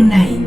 온라인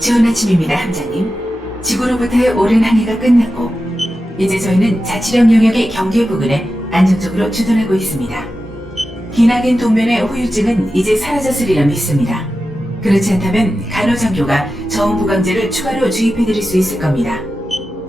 좋은 아침입니다, 함장님. 지구로부터의 오랜 항해가 끝났고 이제 저희는 자치령 영역의 경계 부근에 안정적으로 주둔하고 있습니다. 기나긴 동면의 후유증은 이제 사라졌으리라 믿습니다. 그렇지 않다면 간호장교가 저온부강제를 추가로 주입해드릴 수 있을 겁니다.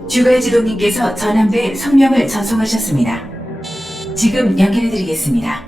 주갈 지도님께서 전함대에 성명을 전송하셨습니다. 지금 연결해드리겠습니다.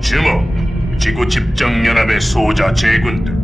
주모, 지구 집정 연합의 소자 제군들.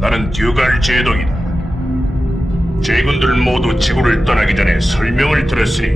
나는 듀갈 제독이다. 제군들 모두 지구를 떠나기 전에 설명을 들었으니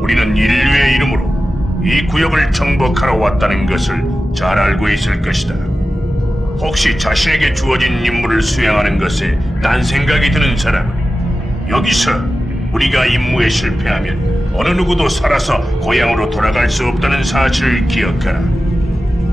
우리는 인류의 이름으로 이 구역을 정복하러 왔다는 것을 잘 알고 있을 것이다. 혹시 자신에게 주어진 임무를 수행하는 것에 난 생각이 드는 사람은 여기서 우리가 임무에 실패하면 어느 누구도 살아서 고향으로 돌아갈 수 없다는 사실을 기억하라.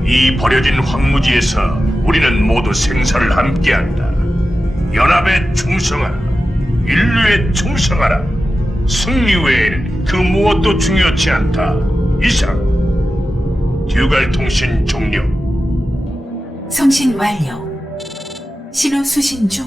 이 버려진 황무지에서 우리는 모두 생사를 함께한다. 연합에 충성하라. 인류에 충성하라. 승리 외에는 그 무엇도 중요치 않다. 이상. 듀갈 통신 종료.送信완료. 신호 수신 중.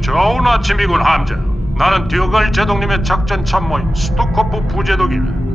좋은 아침이군 함장. 나는 듀갈 제독님의 작전 참모인 스토커프 부제독이다.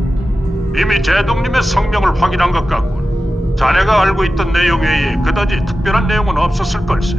이미 제독님의 성명을 확인한 것 같군. 자네가 알고 있던 내용 외에 그다지 특별한 내용은 없었을 걸세.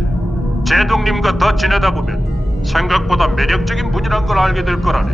제독님과 더 지내다 보면 생각보다 매력적인 분이란 걸 알게 될 거라네.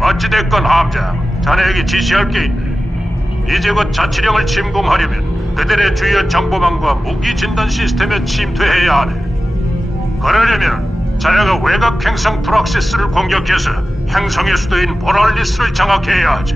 어찌됐건 함장, 자네에게 지시할 게 있네. 이제 곧 자치령을 침공하려면 그들의 주요 정보망과 무기 진단 시스템에 침투해야 하네. 그러려면 자네가 외곽 행성 프락시스를 공격해서 행성의 수도인 보랄리스를 장악해야 하지.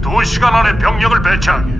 두 시간 안에 병력을 배치하게.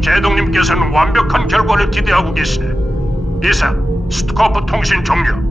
제동님께서는 완벽한 결과를 기대하고 계시네. 이상 스투커프 통신 종료.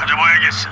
찾아봐야겠어.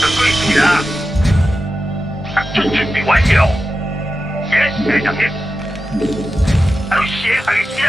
듣고 있습니다. 작전 준비 완료. 예, 대장님. 바로 시행하겠습니다.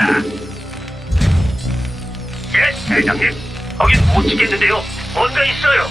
예, 대장님. 거긴 못 지겠는데요. 뭔가 있어요.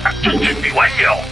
작전 준비 완료.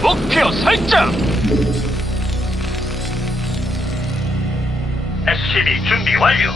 목표 설정. SCB 준비 완료.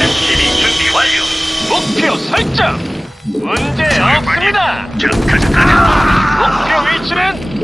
SCB 준비 완료. 목표 설정. 문제 없습니다. 자, 가자, 가자. 목표 위치는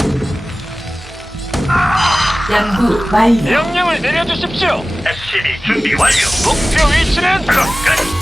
연구 완료. 명령을 내려주십시오. SCB 준비 완료. 목표 위치는 끝.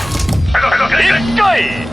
일거이.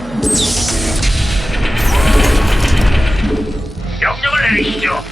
명령을 내리시죠.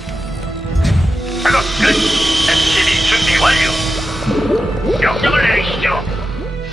작업 끝. SCB 준비 완료. 명령을 내리시죠.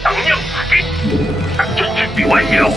명령 확인. 작전 준비 완료.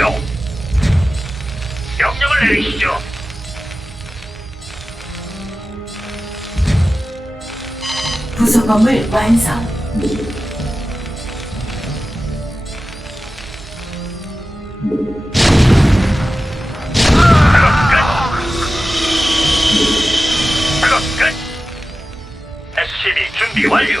완료.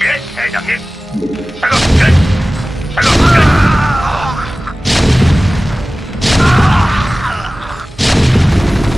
예, 대장님. 작업 끝. 작업 끝.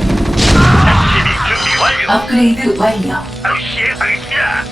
SCB 준비 완료. 업그레이드 완료. 바로 시행하겠습니다.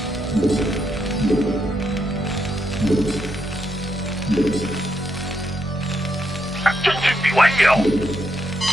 작전 준비 완료.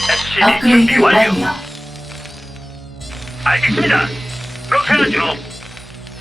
SCB 준비 업그레이드 완료. 완료. 알겠습니다. 그렇게 하죠.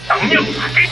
명령 확인.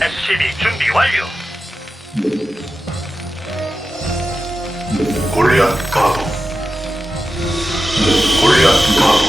SCB 준비 완료. 골리앗 가도. 골리앗 가도.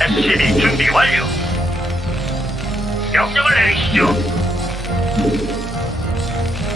SCB 준비 완료. 명령을 내리시죠.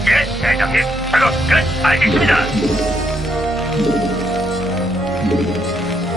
예, 대장님. 작업 끝. 알겠습니다.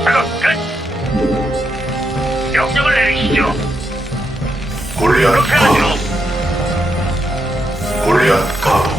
작업 끝. 명령을 내리시죠. 골리앗 그렇게 가도 하죠. 골리앗 가도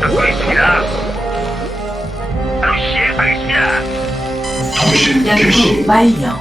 듣고 있습니다. 바로 시행하겠습니다. 통신 개시 연구 완료.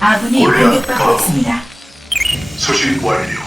아군이 골리앗 공격받고 가도. 있습니다. 수신 완료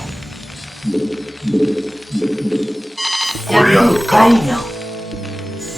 골리앗 가도 완료.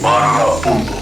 마누라 본부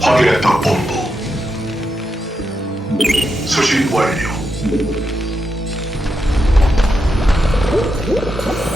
확인했다 본부 수신 완료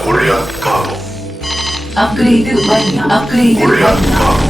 골리앗 가도 업그레이드 완료. 업그레이드 골리앗 완료. 가도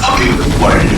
확인 완료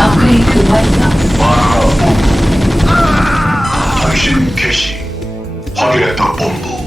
업그레이드 완료. 마누라 본부 당신 개시 확인했다 본부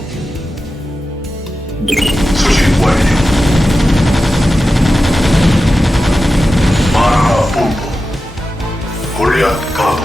수신 완료 마누라 본부 골리앗 가도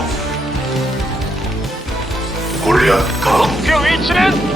골리앗 가도 목표 위치는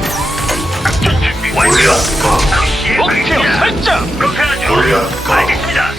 작전 준비 완료. 골리앗 가도 바로 시행하겠습니다. 설정. 그렇게 하죠. 골리앗 가도 알겠습니다.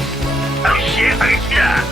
바로 시행하겠습니다.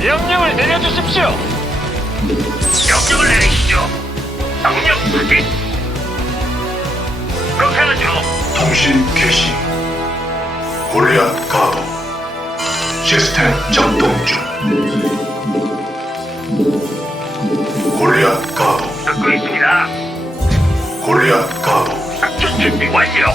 명령을 내려주십시오. 명령을 내리시죠. 명령 확인. 그렇게 하죠. 통신 개시 골리앗 가도 시스템 작동 중 골리앗 가도 듣고 있습니다. 골리앗 가도 작전 준비 완료.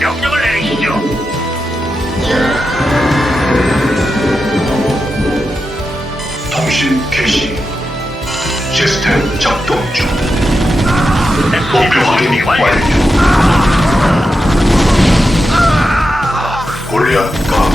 명령을 내리시죠. 통신 개시 시스템 작동 중. 목표 확인 완료. 골리앗 가도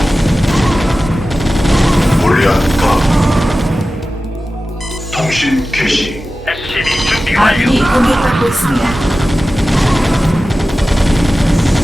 골리앗 가도 통신 개시. SCB 준비 완료. 아군이 공격받고 있습니다.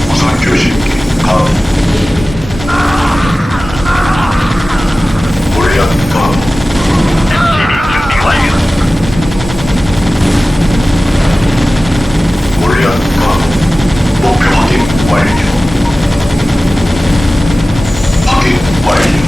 무선 교신기 골리앗 가도 SCB 준비 완료. 골리앗 가도 목표 확인 완료. 확인 완료.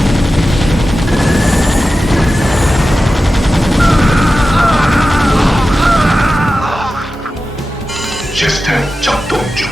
시스템 작동 중.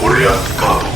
골리앗 가도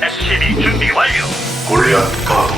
SCB 준비 완료. 골리앗 가도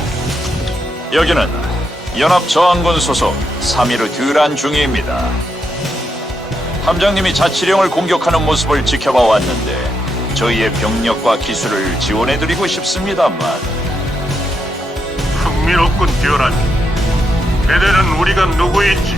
여기는 연합 저항군 소속 3.1의 듀란 중위입니다. 함장님이 자치령을 공격하는 모습을 지켜봐 왔는데 저희의 병력과 기술을 지원해드리고 싶습니다만 흥미롭군 듀란. 그대는 우리가 누구인지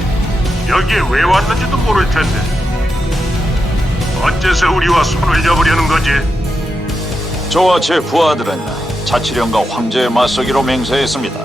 여기에 왜 왔는지도 모를 텐데. 어째서 우리와 손을 잡으려는 거지? 저와 제 부하들은 자치령과 황제의 맞서기로 맹세했습니다.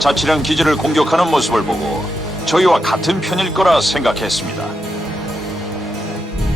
자치령 기지를 공격하는 모습을 보고 저희와 같은 편일 거라 생각했습니다.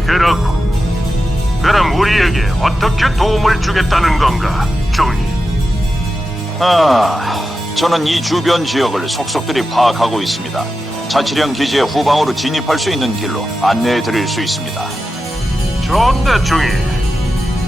그렇군. 그럼 우리에게 어떻게 도움을 주겠다는 건가, 중이? 아, 저는 이 주변 지역을 속속들이 파악하고 있습니다. 자치령 기지의 후방으로 진입할 수 있는 길로 안내해 드릴 수 있습니다. 좋은데, 중이.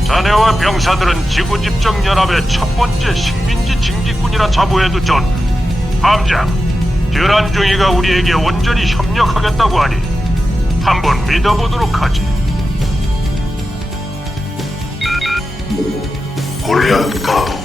자네와 병사들은 지구집정연합의 첫 번째 식민지 징집군이라 자부해도 좋. 함장, 듀란 중이가 우리에게 온전히 협력하겠다고 하니 한번 믿어보도록 하지. 골리앗 가도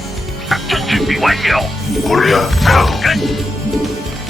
작전 준비 완료. 골리앗 가도 끝.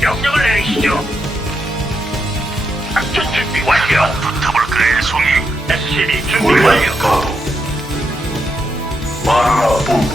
명령을 내리시죠. 작전 준비 완료. 붙어볼 그의 송이. SCB 준비 완료. 골리앗 가도 마누라 본부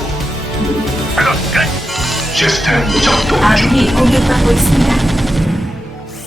작업 끝. 시스템 작동 중 아군이 공격받고 있습니다.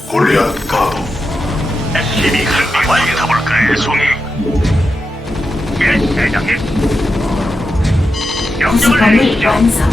골리앗 가도 SCB 준비 완료. 타볼까요, 송이? 예, 대장님. 명령을 내리시죠. 완성.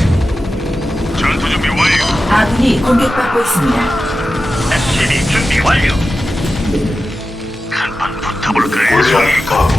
전투 준비 완료. 아군이 공격받고 있습니다. SCB 준비 완료. 한판 붙어볼까요, 송이? 골리앗 가도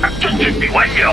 작전 준비 완료.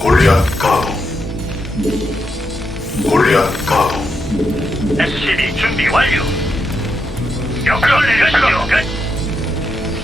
골리앗 가도 골리앗 가도 SCB 준비 완료. 명령을 내리시죠.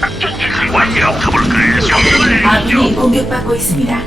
작전 준비 완료. 송이? 명령을 아군이. 공격받고 있습니다.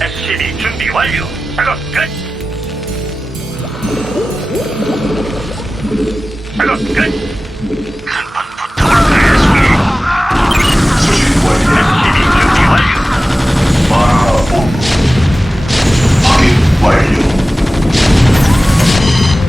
SCB 준비 완료. 작업 끝. 작업 끝. SCB 준비 완료. 완료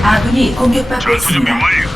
아군이 공격받고 전투 준비 있습니다. 완료.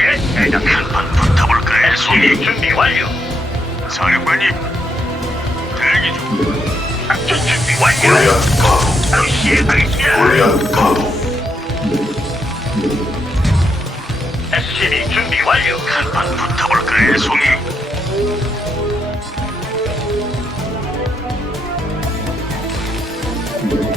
예, 대장. 한판 붙어볼까요, 송이? 준비 완료. 사령관님, 대기 중. 작전 준비 완료. 골리앗 가도 바로 시행하겠습니다. 골리앗 가도 SCB 준비 완료. 한판 붙어볼까요, 송이?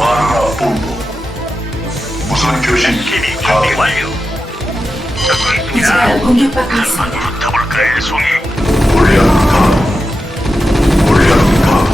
마라 본부 무선 교신 SCB 준비 가도 완료. 기지가. 공격받고 있습니다. 붙어볼까요, 송이? 골리앗 가도 골리앗 가도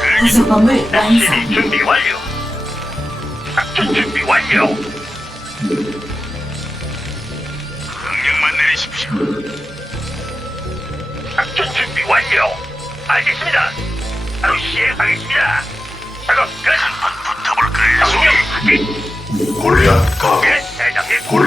대기 중. 부속건물 완성. SCB 준비 완료. 작전 준비 완료.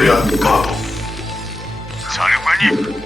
골리앗 가도 사령관님.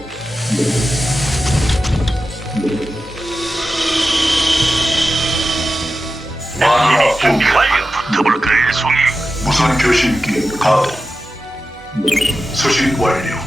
마라 준비 본부 완료. 붙어볼까요, 송이? 무선 교신기 가도 수신 완료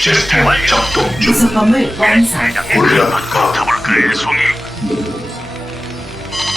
시스템. 작동 중 부속건물 완성. 골리앗 가도 붙어볼까요, 송이?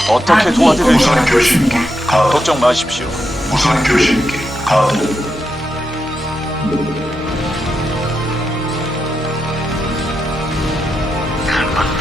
어떻게 아군이 도와드릴까요? 무선 교신기 걱정 마십시오. 무선 교신기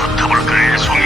붙어볼까요, 송이?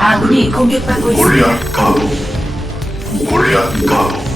아군이 공격받고 있습니다. 골리앗 가도 골리앗 가도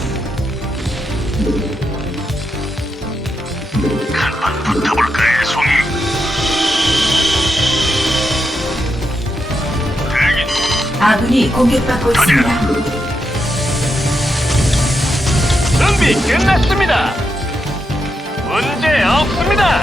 아군이 공격받고 있습니다. 준비 끝났습니다. 문제 없습니다.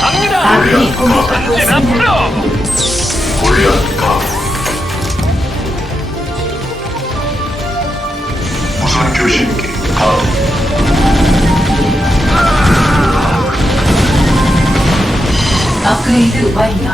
갑니다. 아군이 공격받고 전진 있습니다. 앞으로. 골리앗 가도 무선 교신기 가도 업그레이드 완료.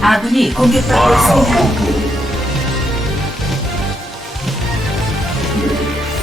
아군이 공격받고 마라 있습니다.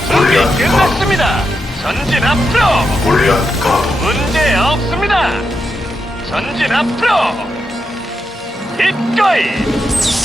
준비 끝났습니다. 전진 앞으로. 가도 문제 없습니다. 전진 앞으로. 기꺼이.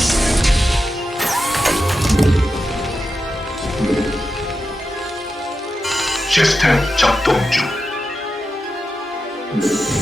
시스템 작동 중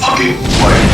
확인 완료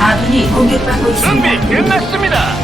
아군이 공격받고 준비 있습니다. 끝났습니다.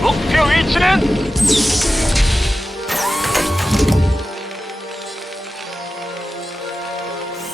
목표 위치는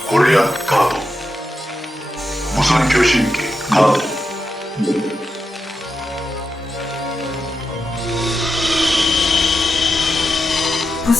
골리앗 가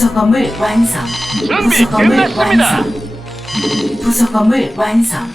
부속 건물 완성. 준비 부속 건물 끝났습니다. 완성. 부속 건물 완성.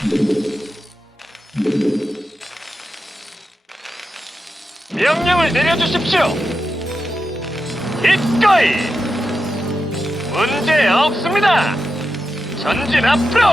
명령을 내려주십시오. 기꺼이 문제 없습니다. 전진 앞으로.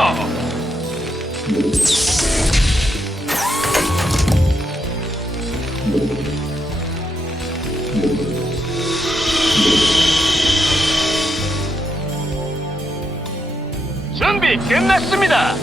준비 끝났습니다.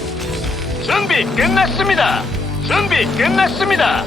준비 끝났습니다. 준비 끝났습니다.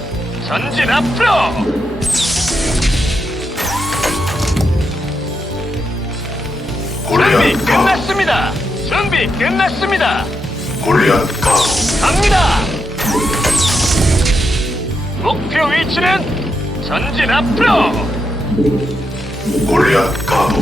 전진 앞으로. 준비 골리앗 끝났습니다. 준비 끝났습니다. 골리앗 가도 갑니다. 목표 위치는 전진 앞으로. 골리앗 가도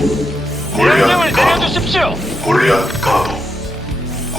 명령을 골리앗 가도 내려주십시오. 골리앗 가도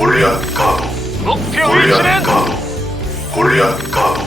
골리앗 가도 목표 골리앗 위치는 가도 골리앗 가도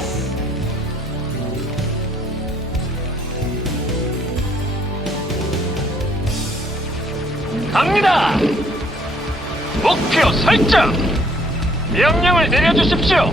갑니다. 목표 설정. 명령을 내려주십시오.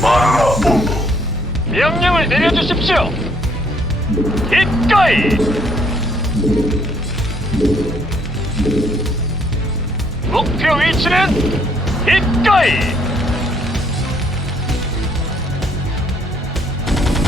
마누라 본부 명령을 내려주십시오. 기꺼이. 목표 위치는 기꺼이.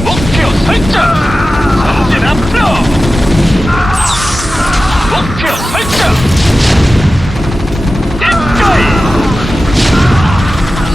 목표 설정. 전진 앞으로. 목표 설정. 기꺼이.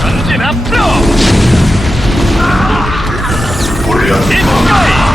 전진 앞으로. 아군이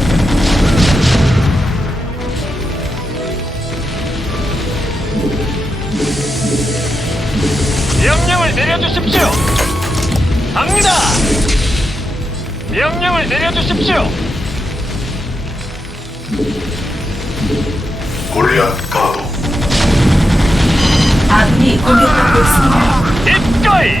기꺼이.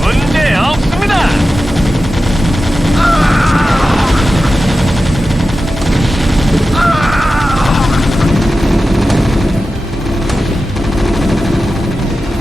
문제 없습니다.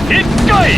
기꺼이.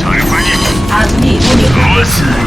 사령관님, 아군이 공격받고 있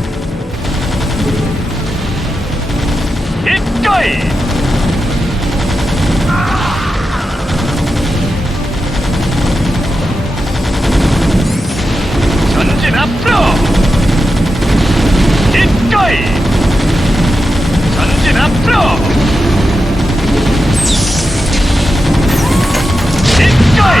기꺼이.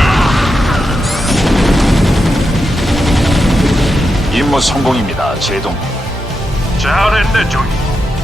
임무 성공입니다, 제동. 잘했네, 조이.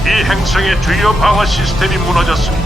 이 행성의 주요 방어 시스템이 무너졌으니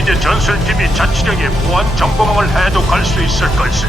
이제 전술팀이 자치령의 보안 정보망을 해독할 수 있을 걸세.